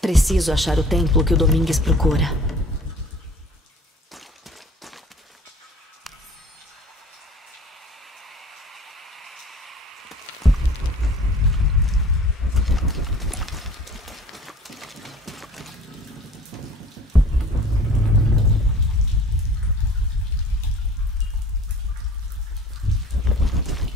Preciso achar o templo que o Domingues procura.